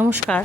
নমস্কার।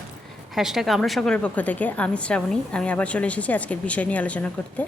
হ্যাশট্যাগ আমরা সকলের পক্ষ থেকে, আমি শ্রাবণী, আমি আবার চলে এসেছি আজকের বিষয় নিয়ে আলোচনা করতে।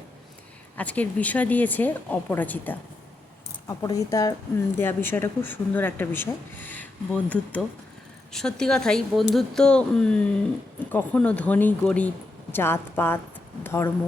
আজকের বিষয় দিয়েছে অপরাজিতা। অপরাজিতার দেয়া বিষয়টা খুব সুন্দর একটা বিষয়, বন্ধুত্ব। সত্যি কথাই, বন্ধুত্ব কখনো ধনী, গরিব, জাতপাত, ধর্ম,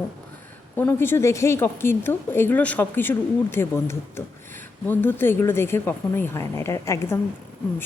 কোনো কিছু দেখেই কিন্তু এগুলো সব কিছুর ঊর্ধ্বে বন্ধুত্ব। বন্ধুত্ব এগুলো দেখে কখনোই হয় না, এটা একদম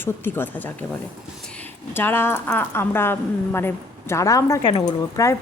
সত্যি কথা যাকে বলে। যারা আমরা মানে যারা আমরা কেন বলব? প্রায়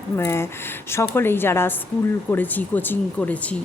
সকলেই যারা স্কুল করেছি, কোচিং করেছি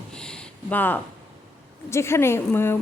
বা যেখানে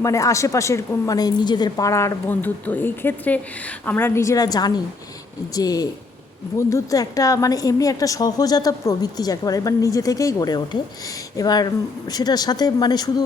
মানে আশেপাশের মানে নিজেদের পাড়ার বন্ধুত্ব, এই ক্ষেত্রে আমরা নিজেরা জানি যে বন্ধুত্ব একটা মানে এমনি একটা সহজাত প্রবৃত্তি যাকে বলে মানে নিজে থেকেই গড়ে ওঠে। এবার সেটার সাথে মানে শুধু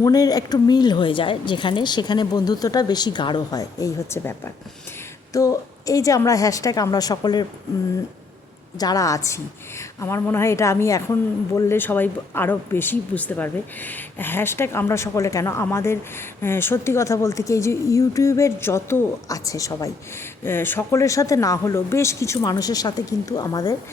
মনের একটু মিল হয়ে যায় যেখানে, সেখানে বন্ধুত্বটা বেশি গাঢ় হয়, এই হচ্ছে ব্যাপার। তো এই যে আমরা হ্যাশট্যাগ আমরা সকলের যারা আছি, আমার মনে হয় এটা আমি এখন বললে সবাই আরও বেশি বুঝতে পারবে। হ্যাশট্যাগ আমরা সকলে কেন? আমাদের সত্যি কথা বলতে কি, এই যে ইউটিউবের যত আছে সবাই সকলের সাথে না হলেও বেশ কিছু মানুষের সাথে কিন্তু আমাদের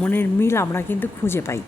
মনের মিল আমরা কিন্তু খুঁজে পাই।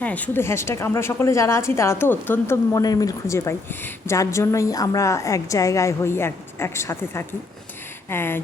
হ্যাঁ শুধু হ্যাশট্যাগ আমরা সকলে যারা আছি, তারা তো অত্যন্ত মনের মিল খুঁজে পাই। যার জন্যই আমরা এক জায়গায় হই, এক, একসাথে থাকি।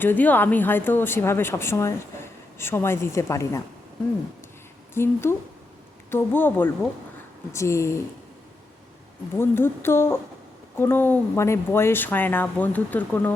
যদিও আমি হয়তো সেভাবে সবসময় সময় দিতে পারি না। কিন্তু তবুও বলব যে বন্ধুত্ব কোনো মানে বয়স হয় না, বন্ধুত্বর কোনো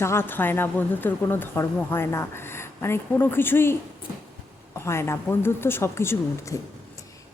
জাত হয় না, বন্ধুত্বর কোনো ধর্ম হয় না মানে কোনো কিছুই হয় না। বন্ধুত্ব সব কিছুর ঊর্ধ্বে।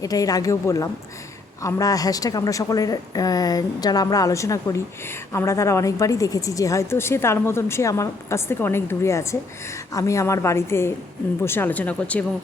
এটা এর আগেও বললাম। আমরা হ্যাশট্যাগ আমরা সকলের যারা আমরা আলোচনা করি, আমরা তারা অনেকবারই দেখেছি যে হয়তো সে তার মতন সে আমার কাছ থেকে অনেক দূরে আছে। আমি আমার বাড়িতে বসে আলোচনা করছি এবং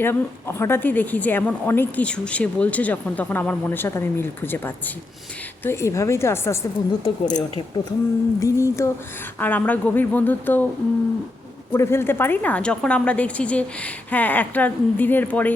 এরম হঠাৎই দেখি যে এমন অনেক কিছু সে বলছে যখন, তখন আমার মনের সাথে আমি মিল খুঁজে পাচ্ছি। তো এভাবেই তো আস্তে আস্তে বন্ধুত্ব গড়ে ওঠে। প্রথম দিনই তো, আর আমরা গভীর বন্ধুত্ব করে ফেলতে পারি না? যখন আমরা দেখছি যে হ্যাঁ একটা দিনের পরে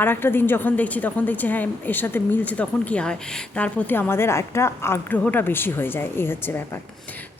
আর একটা দিন যখন দেখছি, তখন দেখছি হ্যাঁ এর সাথে মিলছে, তখন কি হয়? তার প্রতি আমাদের একটা আগ্রহটা বেশি হয়ে যায়, এই হচ্ছে ব্যাপার।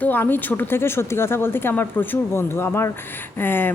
তো আমি ছোট থেকে সত্যি কথা বলতে কি আমার প্রচুর বন্ধু। আমার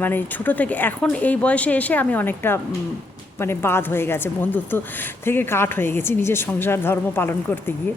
মানে ছোট থেকে, এখন এই বয়সে এসে আমি অনেকটা মানে বাদ হয়ে গেছে, বন্ধুত্ব থেকে কাট হয়ে গেছি নিজের সংসার, ধর্ম পালন করতে গিয়ে।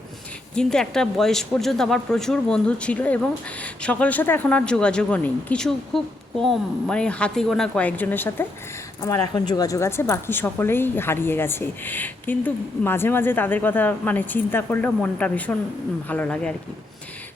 কিন্তু একটা বয়স পর্যন্ত আমার প্রচুর বন্ধু ছিল এবং সকলের সাথে এখন আর যোগাযোগও নেই। কিছু খুব কম মানে হাতে গোনা কয়েকজনের সাথে আমার এখন যোগাযোগ আছে, বাকি সকলেই হারিয়ে গেছে। কিন্তু মাঝে মাঝে তাদের কথা মানে চিন্তা করলেও মনটা ভীষণ ভালো লাগে আর কি।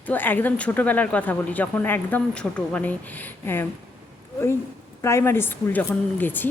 তো একদম ছোটোবেলার কথা বলি, যখন একদম ছোট মানে ওই প্রাইমারি স্কুল যখন গেছি,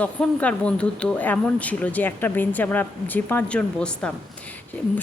তখনকার বন্ধুত্ব এমন ছিল যে একটা বেঞ্চে আমরা যে পাঁচজন বসতাম,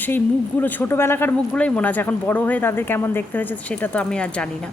সেই মুখগুলো, ছোটোবেলাকার মুখগুলোই মনে আছে। এখন বড় হয়ে তাদের কেমন দেখতে হয়েছে সেটা তো আমি আর জানি না।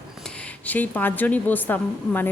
সেই পাঁচজনই বসতাম মানে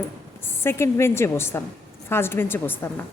সেকেন্ড বেঞ্চে বসতাম ফার্স্ট বেঞ্চে বসতাম না।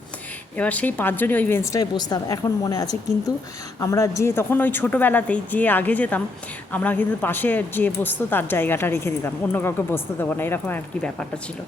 এবার সেই পাঁচজনই ওই বেঞ্চটায় বসতাম, এখন মনে আছে। কিন্তু আমরা যে তখন ওই ছোটোবেলাতেই যে আগে যেতাম, আমরা কিন্তু পাশে যে বসতো তার জায়গাটা রেখে দিতাম, অন্য কাউকে বসতে দেবো না, এরকম আর কি ব্যাপারটা ছিল।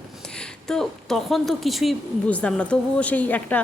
তো তখন তো কিছুই বুঝতাম না, তবুও সেই একটা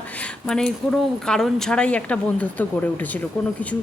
মানে কোনো কারণ ছাড়াই একটা বন্ধুত্ব গড়ে উঠেছিল। কোনো কিছু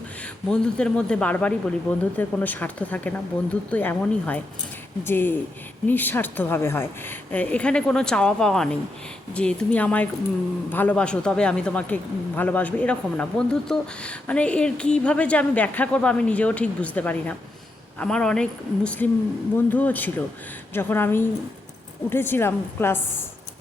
বন্ধুত্বের মধ্যে বারবারই বলি, বন্ধুত্বের কোনো স্বার্থ থাকে না, বন্ধুত্ব এমনই হয় যে নিঃস্বার্থভাবে হয়। এখানে কোনো চাওয়া পাওয়া নেই যে তুমি আমায় ভালোবাসো, তবে আমি তোমাকে ভালোবাসবো, এরকম না। বন্ধুত্ব মানে এর কীভাবে যে আমি ব্যাখ্যা করব আমি নিজেও ঠিক বুঝতে পারি না। আমার অনেক মুসলিম বন্ধুও ছিল। যখন আমি উঠেছিলাম ক্লাস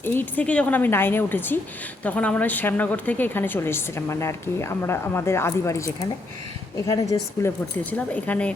এইট থেকে যখন আমি নাইনে উঠেছি, তখন আমরা শ্যামনগর থেকে এখানে চলে এসেছিলাম। মানে আর কি আমরা, আমাদের আদিবাড়ি যেখানে। এখানে যে স্কুলে ভর্তি হয়েছিলাম, এখানে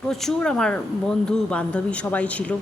প্রচুর আমার বন্ধু, বান্ধবী সবাই ছিল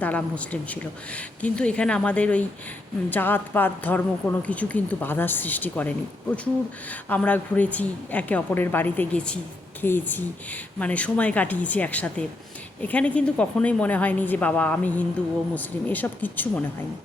তারা মুসলিম ছিল। কিন্তু এখানে আমাদের ওই জাত, পাত, ধর্ম কোনো কিছু কিন্তু বাধার সৃষ্টি করেনি। প্রচুর আমরা ঘুরেছি, একে অপরের বাড়িতে গেছি, খেয়েছি মানে সময় কাটিয়েছি একসাথে। এখানে কিন্তু কখনোই মনে হয়নি যে, বাবা, আমি হিন্দু, ও মুসলিম, এসব কিচ্ছু মনে হয়নি।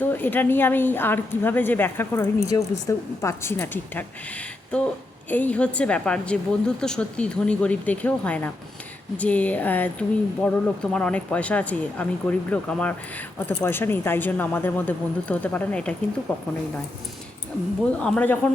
তো এটা নিয়ে আমি আর কীভাবে যে ব্যাখ্যা করা নিজেও বুঝতে পারছি না ঠিকঠাক। তো এই হচ্ছে ব্যাপার যে বন্ধুত্ব সত্যি ধনী গরিব দেখেও হয় না। যে তুমি বড় লোক, তোমার অনেক পয়সা আছে, আমি গরিব লোক, আমার অত পয়সা নেই, তাই জন্য আমাদের মধ্যে বন্ধুত্ব হতে পারে না, এটা কিন্তু কখনোই নয়। আমরা যখন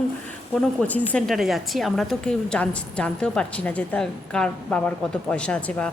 কোনো কোচিং সেন্টারে যাচ্ছি, আমরা তো কেউ জান, জানতেও পারছি না যে তার, কার বাবার কত পয়সা আছে বা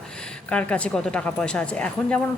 কার কাছে কত টাকা পয়সা আছে। এখন যেমন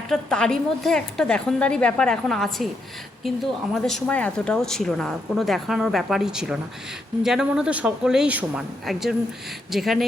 একটা তারই মধ্যে একটা দেখনদারি ব্যাপার এখন আছে, কিন্তু আমাদের সময় এতটাও ছিল না, কোনো দেখানোর ব্যাপারই ছিল না। যেন মনে হতো সকলেই সমান। একজন যেখানে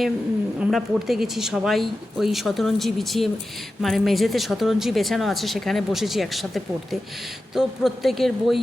আমরা পড়তে গেছি, সবাই ওই শতরঞ্জি বিছিয়ে মানে মেঝেতে শতরঞ্জি বেছানো আছে, সেখানে বসেছি একসাথে পড়তে। তো প্রত্যেকের বই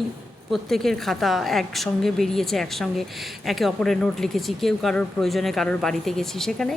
প্রত্যেকের খাতা একসঙ্গে বেরিয়েছে, একসঙ্গে একে অপরের নোট লিখেছি, কেউ কারোর প্রয়োজনে কারোর বাড়িতে গেছি। সেখানে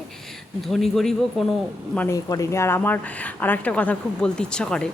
ধনী গরিবও কোনো মানে করেনি। আর আমার আর একটা কথা খুব বলতে ইচ্ছা করে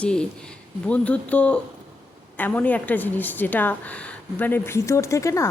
যে বন্ধুত্ব এমনই একটা জিনিস যেটা মানে ভিতর থেকে না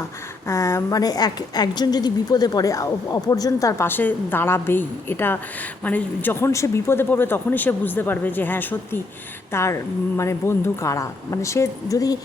মানে এক, একজন যদি বিপদে পড়ে অপরজন তার পাশে দাঁড়াবেই। এটা মানে যখন সে বিপদে পড়বে, তখনই সে বুঝতে পারবে যে হ্যাঁ সত্যি তার মানে বন্ধু কারা। মানে সে যদি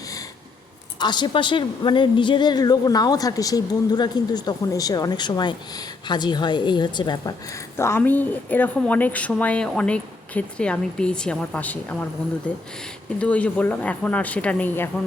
আশেপাশের মানে নিজেদের লোক নাও থাকে, সেই বন্ধুরা কিন্তু তখন এসে অনেক সময় হাজির হয়। এই হচ্ছে ব্যাপার। তো আমি এরকম অনেক সময়ে অনেক ক্ষেত্রে আমি পেয়েছি আমার পাশে, আমার বন্ধুদের। কিন্তু ওই যে বললাম, এখন আর সেটা নেই। এখন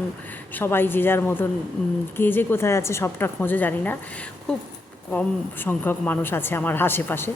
সবাই যে যার মতন কে যে কোথায় আছে সবটা খোঁজে জানি না। খুব কম সংখ্যক মানুষ আছে আমার আশেপাশে।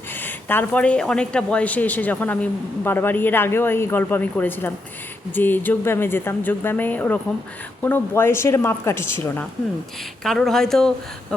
তারপরে অনেকটা বয়সে এসে যখন আমি বারবারই, এর আগেও এই গল্প আমি করেছিলাম, যে যোগব্যায়ামে যেতাম যোগব্যায়ামে ওরকম কোনো বয়সের মাপকাঠি ছিল না, হুম। কারোর হয়তো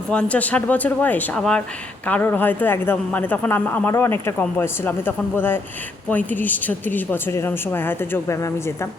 পঞ্চাশ ষাট বছর বয়স, আবার কারোর হয়তো একদম মানে তখন আমারও অনেকটা কম বয়স ছিল। আমি তখন বোধ হয় পঁয়ত্রিশ ছত্রিশ বছর এরকম সময় হয়তো যোগব্যায়ামে আমি যেতাম।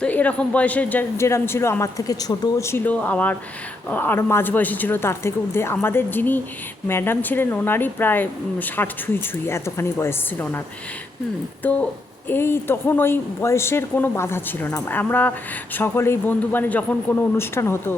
তো এরকম বয়সের যেরম ছিল, আমার থেকে ছোটও ছিল, আবার আরও মাঝ বয়সী ছিল, তার থেকে ঊর্ধ্বে। আমাদের যিনি ম্যাডাম ছিলেন, ওনারই প্রায় ষাট ছুঁই ছুঁই, এতখানি বয়স ছিল ওনার। তো এই তখন ওই বয়সের কোনো বাধা ছিল না। আমরা সকলেই বন্ধু মানে যখন কোনো অনুষ্ঠান হতো,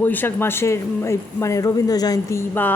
বৈশাখ মাসের এই মানে রবীন্দ্র জয়ন্তী বা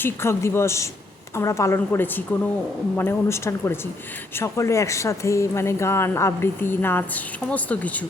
শিক্ষক দিবস আমরা পালন করেছি, কোনো মানে অনুষ্ঠান করেছি, সকলে একসাথে মানে গান, আবৃত্তি, নাচ, সমস্ত কিছু।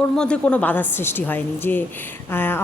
ওর মধ্যে কোনো বাধার সৃষ্টি হয়নি যে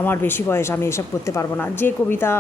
আমার বেশি বয়স, আমি এসব করতে পারব না। যে কবিতা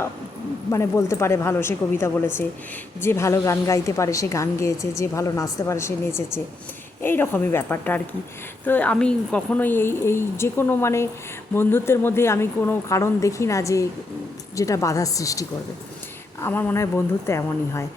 মানে বলতে পারে ভালো, সে কবিতা বলেছে। যে ভালো গান গাইতে পারে, সে গান গেয়েছে। যে ভালো নাচতে পারে, সে নেচেছে। এই রকমই ব্যাপারটা আর কি। তো আমি কখনোই এই এই যে কোনো মানে বন্ধুত্বের মধ্যে আমি কোনো কারণ দেখি না যে, যেটা বাধার সৃষ্টি করবে। আমার মনে হয় বন্ধুত্ব এমনই হয়।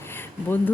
বন্ধু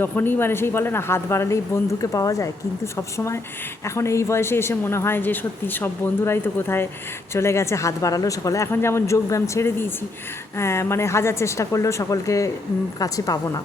যখনই মানে সেই বলে না, হাত বাড়ালেই বন্ধুকে পাওয়া যায়, কিন্তু সবসময় এখন এই বয়সে এসে মনে হয় যে সত্যি সব বন্ধুরাই তো কোথায় চলে গেছে, হাত বাড়ালো সকলে। এখন যেমন যোগব্যায়াম ছেড়ে দিয়েছি মানে হাজার চেষ্টা করলেও সকলকে কাছে পাবো না।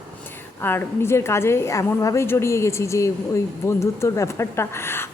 আর নিজের কাজে এমনভাবেই জড়িয়ে গেছি যে ওই বন্ধুত্বর ব্যাপারটা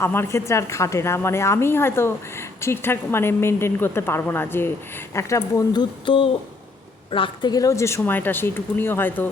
আমার ক্ষেত্রে আর খাটে না। মানে আমি হয়তো ঠিকঠাক মানে মেনটেন করতে পারব না যে একটা বন্ধুত্ব রাখতে গেলেও যে সময়টা সেইটুকুনিও হয়তো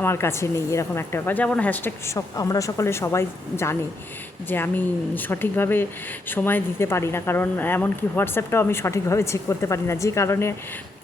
আমার কাছে নেই, এরকম একটা ব্যাপার। যেমন হ্যাশট্যাগ আমরা সকলে সবাই জানি যে আমি সঠিকভাবে সময় দিতে পারি না, কারণ এমনকি হোয়াটসঅ্যাপটাও আমি সঠিকভাবে চেক করতে পারি না। যে কারণে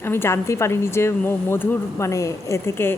আমি জানতেই পারিনি যে মধুর মানে এ থেকে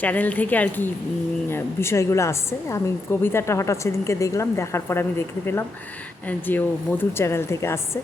চ্যানেল থেকে আর কি বিষয়গুলো আসছে। আমি কবিতাটা হঠাৎ সেদিনকে দেখলাম, দেখার পর আমি দেখতে পেলাম যে ও মধুর চ্যানেল থেকে আসছে।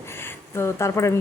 তো তারপরে আমি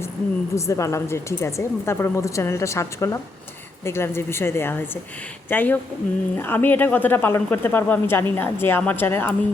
বুঝতে পারলাম যে ঠিক আছে। তারপরে মধুর চ্যানেলটা সার্চ করলাম, দেখলাম যে বিষয় দেওয়া হয়েছে। যাই হোক আমি এটা কতটা পালন করতে পারব আমি জানি না, যে আমার চ্যানেল আমি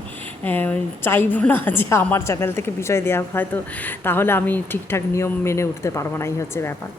চাইব না যে আমার চ্যানেল থেকে বিষয় দেওয়া হয়তো তাহলে আমি ঠিকঠাক নিয়ম মেনে উঠতে পারব না, এই হচ্ছে ব্যাপার।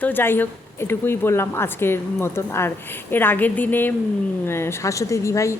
তো যাই হোক, এটুকুই বললাম আজকের মতন। আর এর আগের দিনে শাশ্বতী দিভাই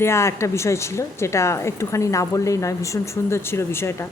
দেয়া একটা বিষয় ছিল, যেটা একটুখানি না বললেই নয়, ভীষণ সুন্দর ছিল বিষয়টা।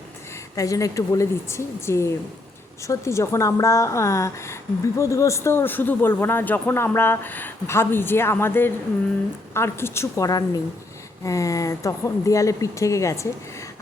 তাই জন্য একটু বলে দিচ্ছি যে সত্যি যখন আমরা বিপদগ্রস্ত শুধু বলব না, যখন আমরা ভাবি যে আমাদের আর কিচ্ছু করার নেই তখন দেয়ালে পিঠ থেকে গেছে,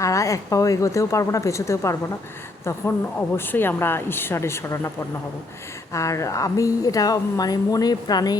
আর এক পাও এগোতেও পারব না, পেছোতেও পারব না, তখন অবশ্যই আমরা ঈশ্বরের শরণাপন্ন হব। আর আমি এটা মানে মনে প্রাণে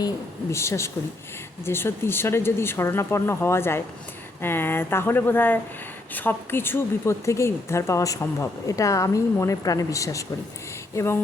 বিশ্বাস করি যে সত্যি ঈশ্বরের যদি শরণাপন্ন হওয়া যায় তাহলে বোধহয় সব কিছু বিপদ থেকেই উদ্ধার পাওয়া সম্ভব। এটা আমি মনে প্রাণে বিশ্বাস করি। এবং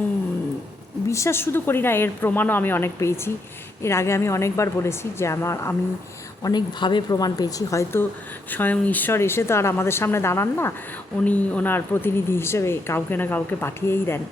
বিশ্বাস শুধু করি না, এর প্রমাণও আমি অনেক পেয়েছি। এর আগে আমি অনেকবার বলেছি যে আমার, আমি অনেকভাবে প্রমাণ পেয়েছি। হয়তো স্বয়ং ঈশ্বর এসে তো আর আমাদের সামনে দাঁড়ান না। উনি ওনার প্রতিনিধি হিসেবে কাউকে না কাউকে পাঠিয়েই দেন।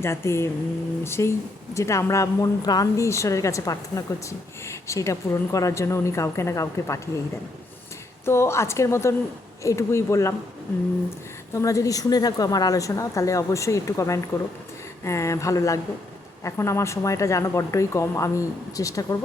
যাতে সেই যেটা আমরা মন প্রাণ দিয়ে ঈশ্বরের কাছে প্রার্থনা করছি, সেইটা পূরণ করার জন্য উনি কাউকে না কাউকে পাঠিয়েই দেন। তো আজকের মতন এটুকুই বললাম। তোমরা যদি শুনে থাকো আমার আলোচনা, তাহলে অবশ্যই একটু কমেন্ট করো। ভালো লাগবে। এখন আমার সময়টা জানো বড্ডই কম, আমি চেষ্টা করব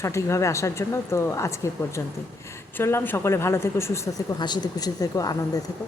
সঠিকভাবে আসার জন্য, তো আজকে পর্যন্তই। চললাম, সকলে ভালো থেকো, সুস্থ থেকো, হাসিতে খুশি থেকো, আনন্দে থেকো।